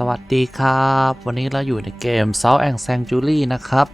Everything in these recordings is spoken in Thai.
สวัสดีครับ วันนี้เราอยู่ในเกม South and Sanctuary นะครับ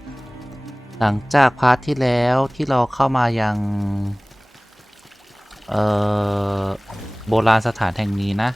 หลังจากพาร์ทที่แล้วที่เราเข้ามายังเอ่อโบราณสถานแห่งนี้นะ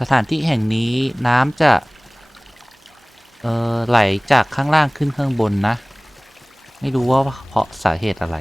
สถานที่แห่งนี้น้ำจะ เอ่อไหลจากข้างล่างขึ้นข้างบนนะ ไม่รู้ว่าเพราะสาเหตุอะไร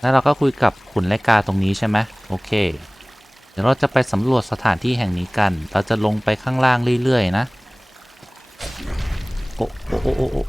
แล้วเราก็คุยกับขุนไลกาตรงนี้ใช่ไหมโอเค เดี๋ยวเราจะไปสำรวจสถานที่แห่งนี้กัน เราจะลงไปข้างล่างเรื่อยๆนะโอ้โอ้โอ้โอ้โอ้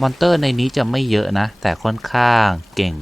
มอนเตอร์ในนี้จะไม่เยอะนะ แต่ค่อนข้างเก่ง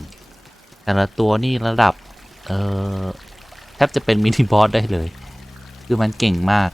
แต่ละตัวนี่ระดับ เออแทบจะเป็นมินิบอสได้เลย คือมันเก่งมาก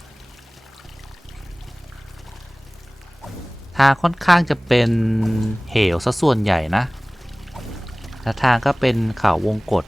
ทางค่อนข้างจะเป็นเหวซะส่วนใหญ่นะและทางก็เป็นเขาวงกฏ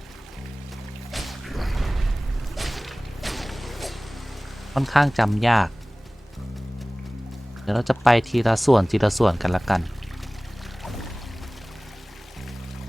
ค่อนข้างจำยาก เดี๋ยวเราจะไปทีละส่วนทีละส่วนกันละกัน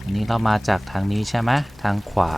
อันนี้เรามาจากทางนี้ใช่ไหมทางขวา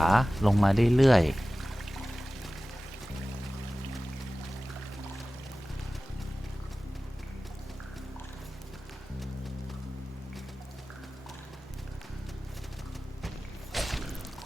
ลงมาเรื่อยๆ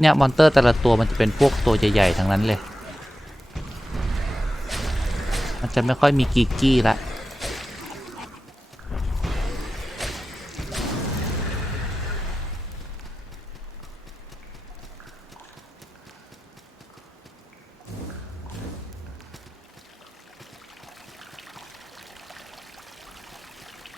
เนี่ยมอนเตอร์แต่ละตัวมันจะเป็นพวกตัวใหญ่ๆทั้งนั้นเลย มันจะไม่ค่อยมีกิกกี้ละ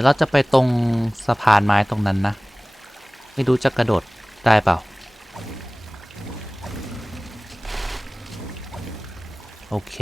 ดี๋ยวเราจะไปตรงสะพานไม้ตรงนั้นนะ ไม่รู้จะกระโดดได้เปล่า โอเค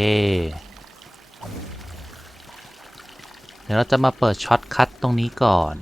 เดี๋ยวเราจะมาเปิดช็อตคัทตรงนี้ก่อน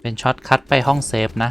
เป็นช็อตคัทไปห้องเซฟนะ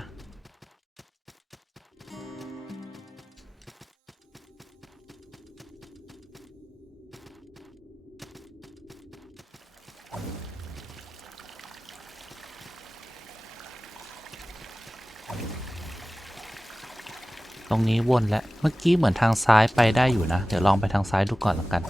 รงนี้วนแล้วเมื่อกี้เหมือนทางซ้ายไปได้อยู่นะ เดี๋ยวลองไปทางซ้ายดูก่อนแล้วกัน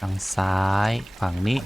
ทางซ้ายฝั่งนี้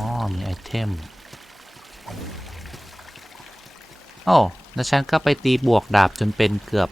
อ๋อ มีไอเทม โอ้แล้วฉันก็ไปตีบวกดาบจนเป็นเกือบ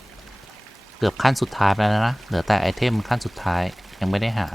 เกือบขั้นสุดท้ายไปแล้วนะ เหลือแต่ไอเทมขั้นสุดท้ายยังไม่ได้หา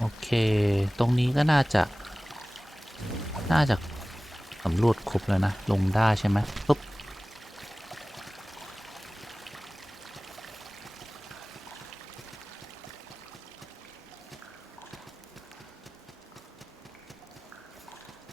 โอเค ตรงนี้ก็น่าจะ น่าจะสำรวจครบแล้วนะ ลงได้ใช่ไหมปุ๊บ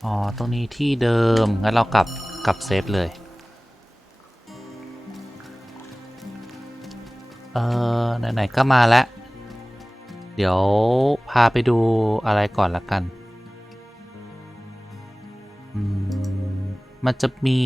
อ๋อ ตรงนี้ที่เดิม งั้นเรากลับ กลับเซฟเลย เออไหน ๆ ก็มาแล้ว เดี๋ยวพาไปดูอะไรก่อนละกันมมันจะมี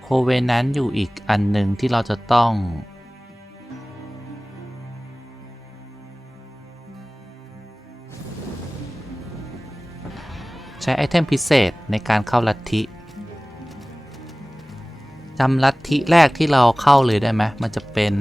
โคเวนั้นอยู่อีกอันหนึ่งที่เราจะต้อง ใช้ไอเทมพิเศษในการเข้าลัทธิจำลัทธิแรกที่เราเข้าเลยได้ไหมมันจะเป็น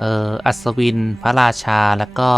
เอออัศวินพระราชาแล้วก็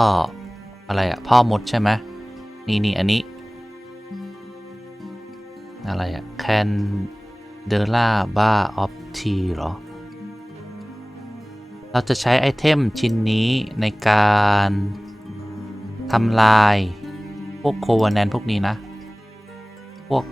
อะไรอะพ่อมดใช่ไหมนี่นี่อันนี้ อะไรอะแคนเดล่าบ้าออฟทีเหรอ เราจะใช้ไอเทมชิ้นนี้ในการทำลาย พวกโควแนนพวกนี้นะ พวก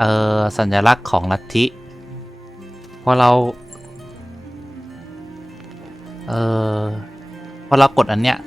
เออสัญลักษณ์ของลัทธิพอเรา เออพอเรากดอันเนี้ย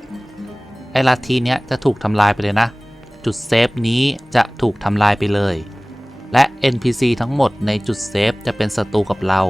ไอ้ลัทธิเนี้ยจะถูกทำลายไปเลยนะ จุดเซฟนี้จะถูกทำลายไปเลย และ NPC ทั้งหมดในจุดเซฟจะเป็นศัตรูกับเรา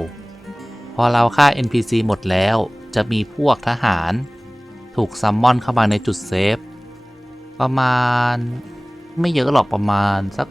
พอเราฆ่า NPC หมดแล้วจะมีพวกทหาร ถูกซัมมอนเข้ามาในจุดเซฟ ประมาณไม่เยอะหรอกประมาณสัก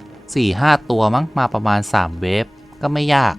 4-5 ตัวมั้งมาประมาณ 3 เวฟก็ไม่ยาก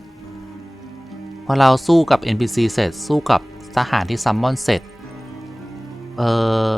พอเราสู้กับ NPC เสร็จ สู้กับทหารที่ซัมมอนเสร็จ เอ่อ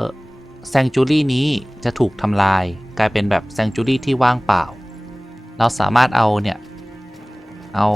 แซงจูรี่นี้จะถูกทำลาย กลายเป็นแบบแซงจูรี่ที่ว่างเปล่า เราสามารถเอาเนี่ย เอา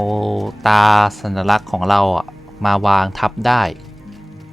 ตาสัญลักษณ์ของเราอะมาวางทับได้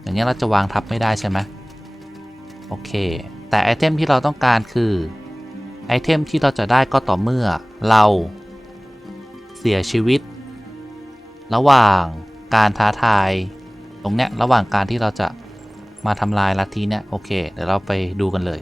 อย่างนี้ยเราจะวางทับไม่ได้ใช่ไหมโอเค แต่ไอเทมที่เราต้องการคือไอเทมที่เราจะได้ก็ต่อเมื่อเราเสียชีวิต ระหว่างการท้าทาย ตรงเนี้ยระหว่างการที่เราจะมาทำลายลัทธิเนี่ยโอเค เดี๋ยวเราไปดูกันเลย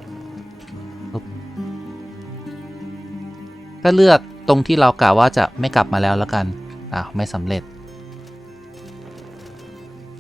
ก็เลือกตรงที่เรากะว่าจะไม่กลับมาแล้วแล้วกันอ้าวไม่สำเร็จ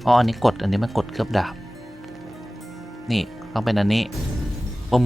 อ๋ออันนี้กดอันนี้มันกดเคลือบดาบ นี่ต้องเป็นอันนี้ปุ่ม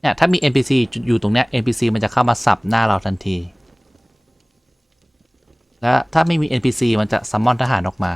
เนี่ยถ้ามี NPC อยู่ตรงเนี้ย NPC มันจะเข้ามาสับหน้าเราทันที และถ้าไม่มี NPC มันจะซัมมอนทหารออกมา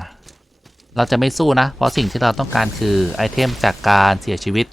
เราจะไม่สู้นะ เพราะสิ่งที่เราต้องการคือไอเทมจากการเสียชีวิต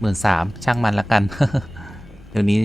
หมื่นสามช่างมันละกัน เดี๋ยวนี้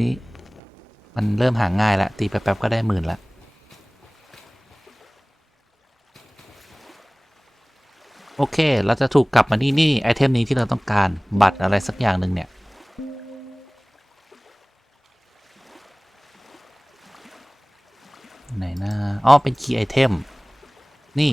มันเริ่มหาง่ายแล้วตีแป๊บๆก็ได้หมื่นละโอเค เราจะถูกกลับมาที่นี่ไอเทมนี้ที่เราต้องการบัตรอะไรสักอย่างหนึ่งเนี่ย ไหนนะอ๋อเป็นคีย์ไอเทม นี่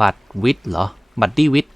บัตรวิทย์เหรอ บัตรดีวิทย์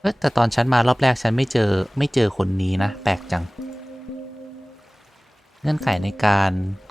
เอ๊ะแต่ตอนฉันมารอบแรกฉันไม่เจอไม่เจอคนนี้นะ แปลกจัง เงื่อนไขในการ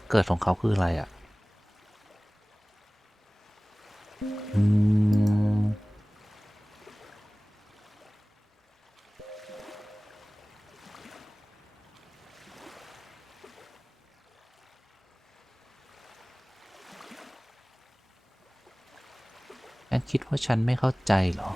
เกิดของเขาคืออะไรอะ่ะ อืม คิดว่าฉันไม่เข้าใจเหรอ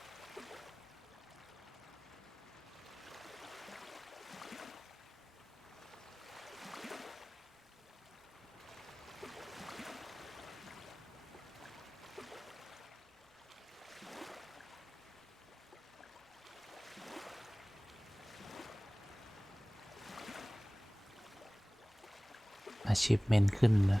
achievement ขึ้นนะ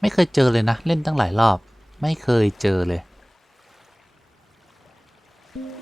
ไม่เคยเจอเลยนะ เล่นตั้งหลายรอบ ไม่เคยเจอเลย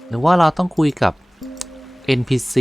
หรือว่าเราต้องคุยกับ NPC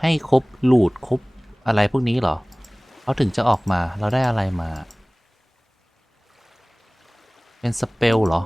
ให้ครบหลูดครบอะไรพวกนี้เหรอเขาถึงจะออกมาเราได้อะไรมา เป็นสเปลเหรอ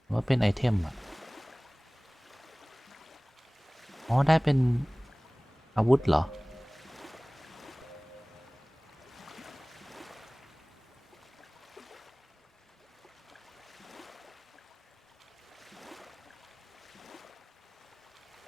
หรือว่าเป็นไอเทมอะอ๋อ ได้เป็นอาวุธเหรอ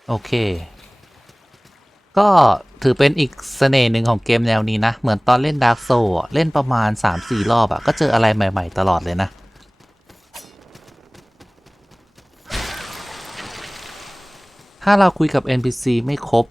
โอเค ก็ถือเป็นอีกเสน่ห์หนึ่งของเกมแนวนี้นะ เหมือนตอนเล่น Dark Souls อะเล่นประมาณ 3-4 รอบอะก็เจออะไรใหม่ ๆ ตลอดเลยนะ ถ้าเราคุยกับ NPC ไม่ครบ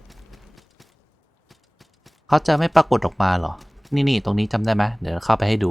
เขาจะไม่ปรากฏออกมาหรอ นี่นี่ตรงนี้จำได้ไหมเดี๋ยวเข้าไปให้ดู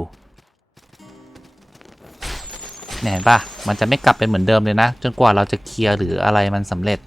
นี่เห็นปะมันจะไม่กลับเป็นเหมือนเดิมเลยนะ จนกว่าเราจะเคลียร์หรืออะไรมันสำเร็จ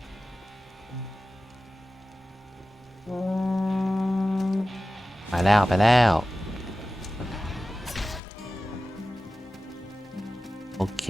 ไปแล้วไปแล้ว โอเค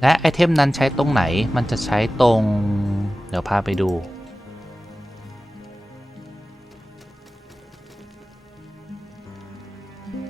และไอเทมนั้นใช้ตรงไหนมันจะใช้ตรง เดี๋ยวพาไปดู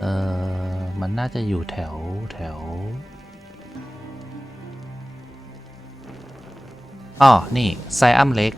เออมันน่าจะอยู่แถวแถวอ๋อนี่ไซอัมเล็ก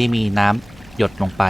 ที่มีน้ำหยดลงไป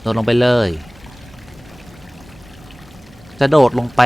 โดดลงไปเลย จะโดดลงไป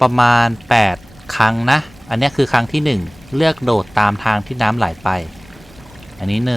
ประมาณ 8 ครั้งนะ อันนี้คือครั้งที่ 1 เลือกโดดตามทางที่น้ำไหลไป อันนี้ 1 2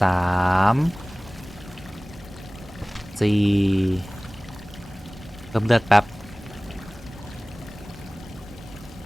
3 4เริ่มเลือกแป๊บ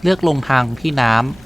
เลือกลงทางที่น้ำ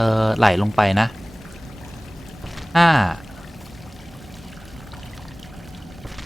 อ่อไหลลงไปนะห้า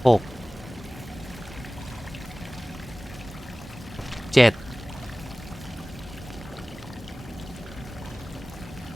หกเจ็ด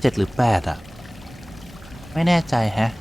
เจ็ดหรือแปดอะไม่แน่ใจแฮะ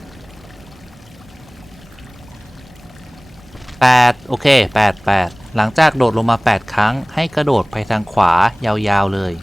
แปดโอเคแปดแปดหลังจากโดดลงมา 8 ครั้ง ให้กระโดดไปทางขวายาวๆเลย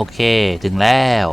โอเคถึงแล้ว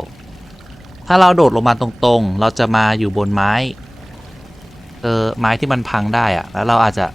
ถ้าเราโดดลงมาตรงๆ เราจะมาอยู่บนไม้ เออไม้ที่มันพังได้อะแล้วเราอาจจะ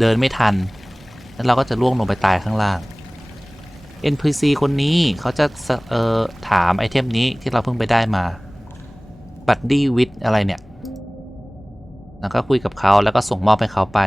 เดินไม่ทัน แล้วเราก็จะล่วงลงไปตายข้างล่าง NPC คนนี้เขาจะเออถามไอเทมนี้ที่เราเพิ่งไปได้มาบัดดี้วิดอะไรเนี่ย แล้วก็คุยกับเขาแล้วก็ส่งมอบให้เขาไป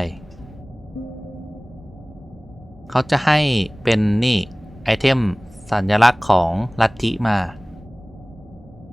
เขาจะให้เป็นนี่ไอเทม สัญลักษณ์ของลัทธิมา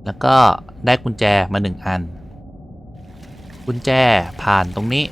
แล้วก็ได้กุญแจมาหนึ่งอัน กุญแจผ่านตรงนี้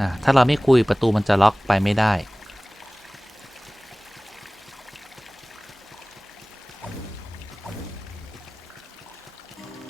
อะถ้าเราไม่คุยประตูมันจะล็อกไปไม่ได้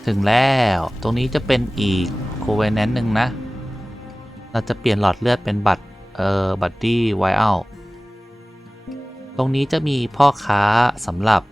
ถึงแล้วตรงนี้จะเป็นอีกโคเวนแนนหนึ่งนะ เราจะเปลี่ยนหลอดเลือดเป็นบัตร เอ่อ บัตตี้ไวเอา ตรงนี้จะมีพ่อค้าสำหรับ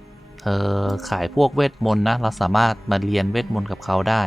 เออขายพวกเวทมนต์นะ เราสามารถมาเรียนเวทมนต์กับเขาได้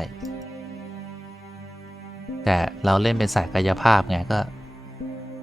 แต่เราเล่นเป็นสายกายภาพไงก็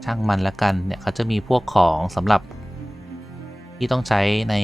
ช่างมันละกันเนี่ยเขาจะมีพวกของสำหรับ ที่ต้องใช้ใน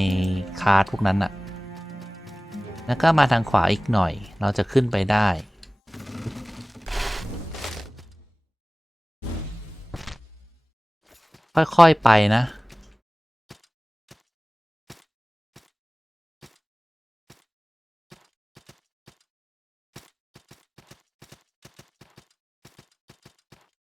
คาร์ดพวกนั้นอะแล้วก็มาทางขวาอีกหน่อย เราจะขึ้นไปได้ค่อย ๆ ไปนะ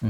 ต้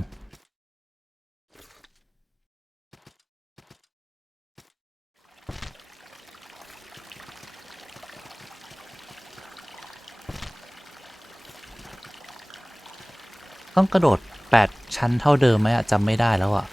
องกระโดด 8 ชั้นเท่าเดิมไหมอะจำไม่ได้แล้วอะ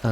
เอ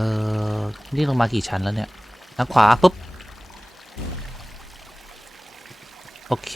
อ นี่ลงมากี่ชั้นแล้วเนี่ยทางขวาปุ๊บ โอเค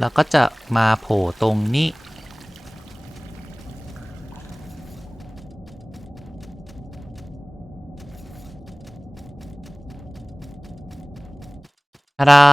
แล้วก็จะมาโผล่ตรงนี้ ดา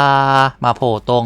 มาโผล่ตรง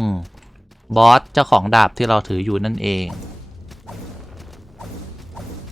บอสเจ้าของดาบที่เราถืออยู่นั่นเอง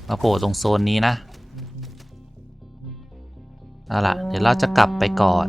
มาโผล่ตรงโซนนี้นะ เอาล่ะ เดี๋ยวเราจะกลับไปก่อน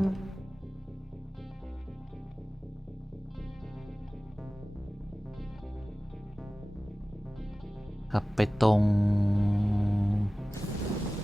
กลับไปตรง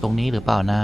ตรงนี้หรือเปล่านะ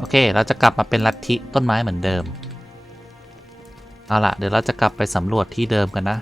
โอเค เราจะกลับมาเป็นลัทธิต้นไม้เหมือนเดิม เอาละเดี๋ยวเราจะกลับไปสำรวจที่เดิมกันนะ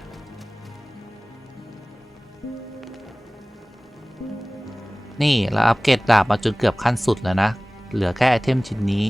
นี่เราอัปเกรดดาบมาจนเกือบขั้นสุดแล้วนะ เหลือแค่ไอเทมชิ้นนี้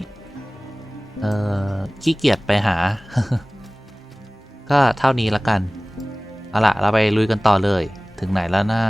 เอ่อ ขี้เกียจไปหา ก็เท่านี้ละกัน เอาละเราไปลุยกันต่อเลย ถึงไหนแล้วนะ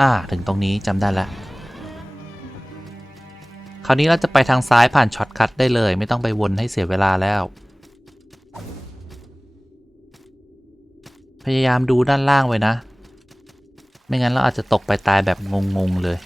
อ่า ถึงตรงนี้จำได้แล้ว คราวนี้เราจะไปทางซ้ายผ่านช็อตคัทได้เลย ไม่ต้องไปวนให้เสียเวลาแล้ว พยายามดูด้านล่างไว้นะ ไม่งั้นเราอาจจะตกไปตายแบบงงๆเลย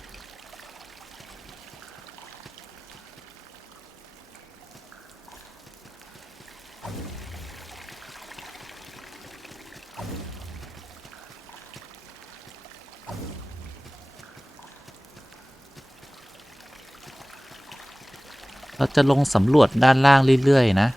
เราจะลงสำรวจด้านล่างเรื่อย ๆ นะ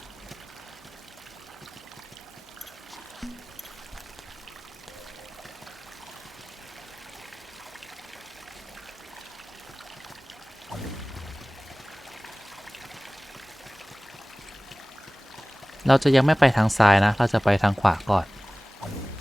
เราจะยังไม่ไปทางซ้ายนะ เราจะไปทางขวาก่อน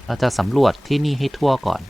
เราจะสำรวจที่นี่ให้ทั่วก่อน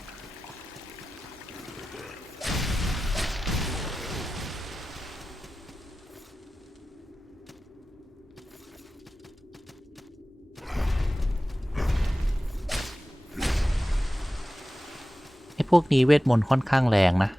วกนี้เวทมนต์ค่อนข้างแรงนะ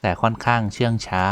แต่ค่อนข้างเชื่องช้า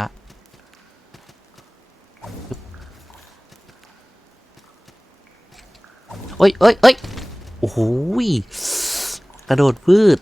เอ้ยเอ้ยเอ้ยโอ้โหยกระโดดพืด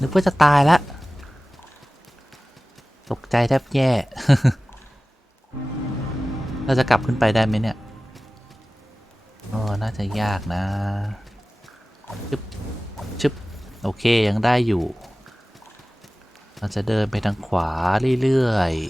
นึกว่าจะตายแล้วตกใจแทบแย่ เราจะกลับขึ้นไปได้ไหมเนี่ยอ๋อน่าจะยากนะ ชึบ ชึบ โอเค ยังได้อยู่ เราจะเดินไปทางขวาเรื่อยๆ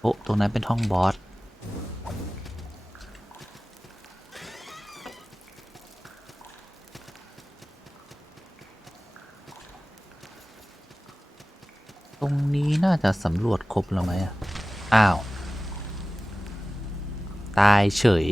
โอ้ ตรงนั้นเป็นห้องบอส ตรงนี้น่าจะสำรวจครบแล้วไหมอะอ้าว ตายเฉย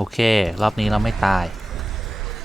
โอเค รอบนี้เราไม่ตาย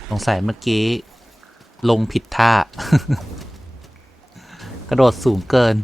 สงสัยเมื่อกี้ ลงผิดท่า กระโดดสูงเกิน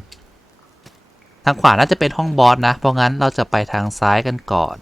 ทางขวาน่าจะเป็นห้องบอสนะ เพราะงั้นเราจะไปทางซ้ายกันก่อน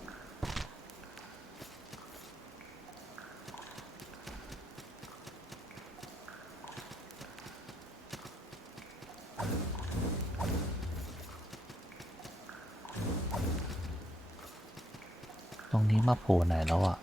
ตรงนี้มาโผล่ไหนแล้วอะ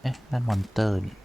เอ๊ะ นั่นมอนเตอร์นี่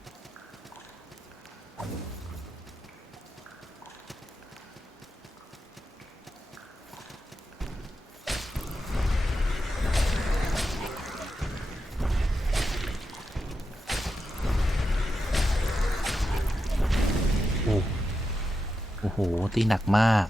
โอ้ โห ตีหนักมาก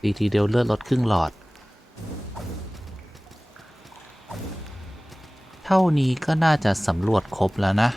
ตีทีเดียวเลือดลดครึ่งหลอด เท่านี้ก็น่าจะสำรวจครบแล้วนะ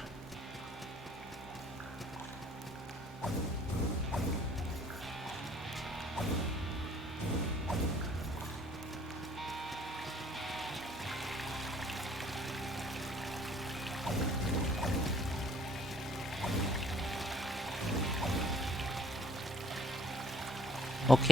อเค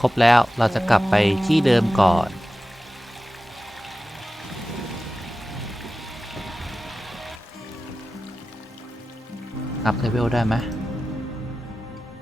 ครบแล้วเราจะกลับไปที่เดิมก่อนอัพเลเวลได้ไหม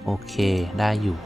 โอเค ได้อยู่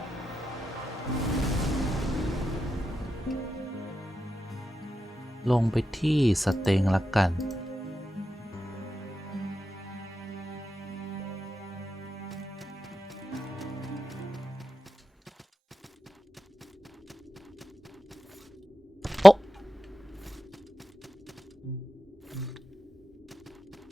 ลงไปที่สเตงละกัน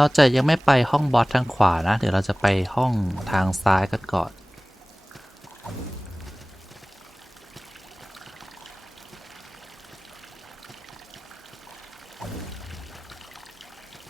เราจะยังไม่ไปห้องบอสทางขวานะ เดี๋ยวเราจะไปห้องทางซ้ายกันก่อน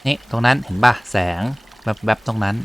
นี่ตรงนั้นเห็นป่ะแสงแบบแบบตรงนั้น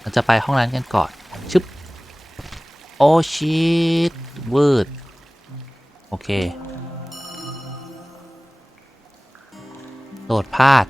เราจะไปห้องนั้นกันก่อนชึบโอชิตวืดโอเค โดดพลาด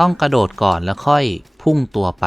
ต้องกระโดดก่อนแล้วค่อยพุ่งตัวไป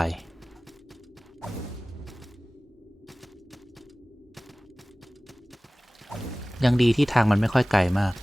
ยังดีที่ทางมันไม่ค่อยไกลมาก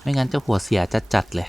ไม่งั้นจะหัวเสียจะจัดเลย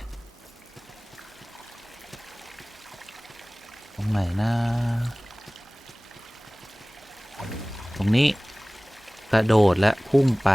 ตรงไหนนะตรงนี้ กระโดดและพุ่งไป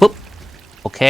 ปุ๊บ โอเค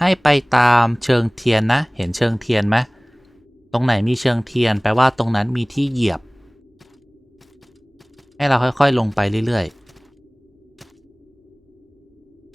ให้ไปตามเชิงเทียนนะ เห็นเชิงเทียนไหมตรงไหนมีเชิงเทียนแปลว่าตรงนั้นมีที่เหยียบ ให้เราค่อยๆลงไปเรื่อยๆ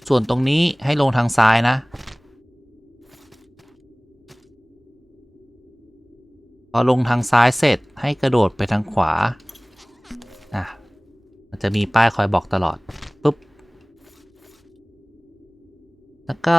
ส่วนตรงนี้ให้ลงทางซ้ายนะ พอลงทางซ้ายเสร็จให้กระโดดไปทางขวา อะ มันจะมีป้ายคอยบอกตลอด ปุ๊บ แล้วก็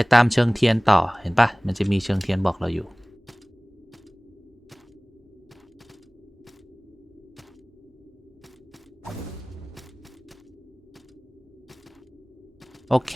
ไปตามเชิงเทียนต่อเห็นปะมันจะมีเชิงเทียนบอกเราอยู่ โอเค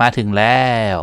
มาถึงแล้ว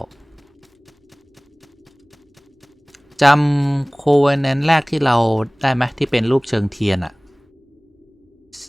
จำโคเวนแนนแรกที่เราได้ไหมที่เป็นรูปเชิงเทียนอะ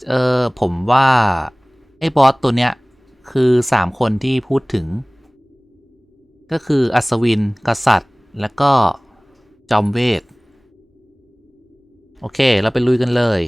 เออผมว่า ไอ้บอสตัวเนี้ย คือสามคนที่พูดถึง ก็คืออัศวิน กษัตริย์ แล้วก็จอมเวท โอเค เราไปลุยกันเลย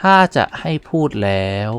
ถ้าจะให้พูดแล้ว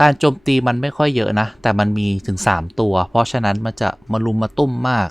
การโจมตีมันไม่ค่อยเยอะนะ แต่มันมีถึง 3 ตัว เพราะฉะนั้นมันจะมาลุมมาตุ้มมาก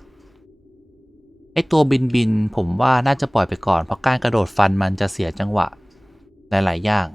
ไอตัวบินบินผมว่าน่าจะปล่อยไปก่อน เพราะการกระโดดฟันมันจะเสียจังหวะ หลาย ๆ อย่าง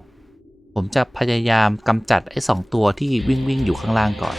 ผมจะพยายามกำจัดไอ้สองตัวที่วิ่งวิ่งอยู่ข้างล่างก่อน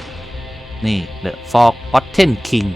นี่ The Fog o t t e n King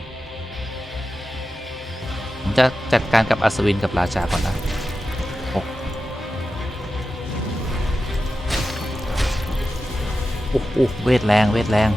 ผมจะจัดการกับอัศวินกับราชาก่อนนะโอ้โหเวทแรง เวทแรง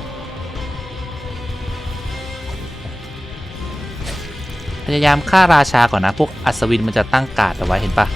พยายามฆ่าราชาก่อนนะ พวกอัศวินมันจะตั้งกาดเอาไว้เห็นปะ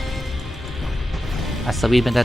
อัศวินมันจะ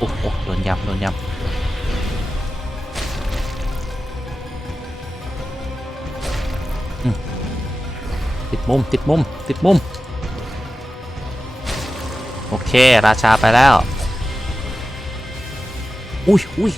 โอ้โหโดนยำโดนยำติดมุมติดมุมติดมุม โอเค ราชาไปแล้ว อุ้ยอุ้ย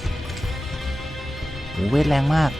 โหเวทแรงมาก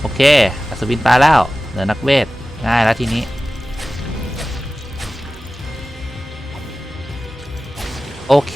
โอเค อัศวินตายแล้ว เหลือนักเวท ง่ายแล้วทีนี้ โอเค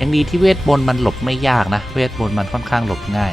ยังดีที่เวทมนมันหลบไม่ยากนะ เวทมนมันค่อนข้างหลบง่าย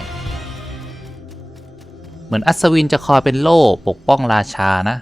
เหมือนอัศวินจะคอยเป็นโล่ปกป้องราชานะ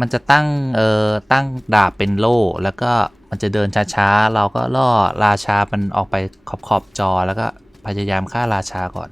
มันจะตั้ง เอ่อ ตั้งดาบเป็นโล่แล้วก็มันจะเดินช้าๆ เราก็ล่อราชา มันออกไปขอบขอบจอแล้วก็พยายามฆ่าราชาก่อน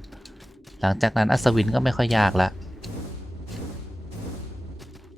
หลังจากนั้นอัศวินก็ไม่ค่อยยากละ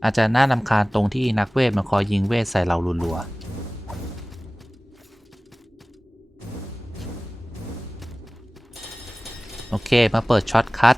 อาจจะน่านำคาญตรงที่นักเวทมันคอยยิงเวทใส่เรารัวๆโอเค มาเปิดช็อตคัท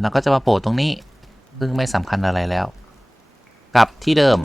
แล้วก็จะมาโผล่ตรงนี้ ซึ่งไม่สำคัญอะไรแล้ว กลับที่เดิม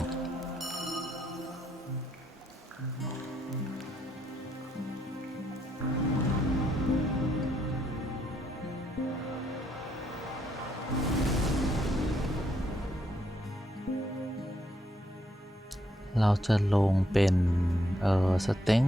จะลงเป็น เออสเต็ง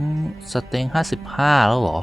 สเต็งห้าสิบห้าแล้วหรอ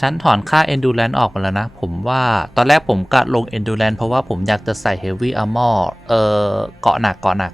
ฉันถอนค่า endurance ออกมาแล้วนะ ผมว่าตอนแรกผมกะลง endurance เพราะว่าผมอยากจะใส่ heavy armor เออเกาะหนักเกาะหนัก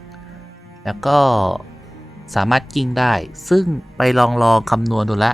แล้วก็สามารถกิ้งได้ ซึ่งไปลองลองคำนวณดูละ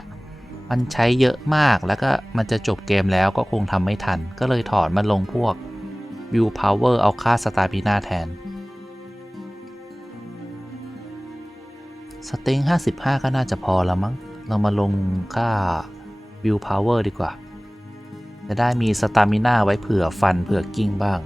มันใช้เยอะมากแล้วก็มันจะจบเกมแล้วก็คงทำไม่ทัน ก็เลยถอนมาลงพวก View Power เอาค่าสตาร์ i ีนาแทน เต็ง55 ก็น่าจะพอแล้วมั้ง เรามาลงค่า View Power ดีกว่า จะได้มีสตามิน่าไว้เผื่อฟันเผื่อกิ้งบ้าง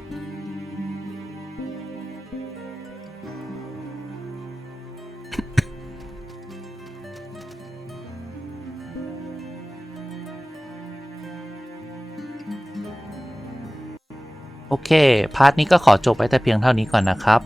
โอเค พาร์ทนี้ก็ขอจบไว้แต่เพียงเท่านี้ก่อนนะครับ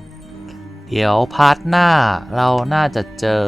เดี๋ยวพาร์ทหน้าเราน่าจะเจอ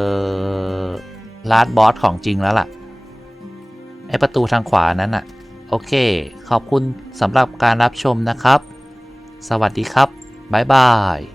ลาดบอสของจริงแล้วล่ะ ไอประตูทางขวานั้นอะโอเค ขอบคุณสำหรับการรับชมนะครับ สวัสดีครับ บ๊ายบาย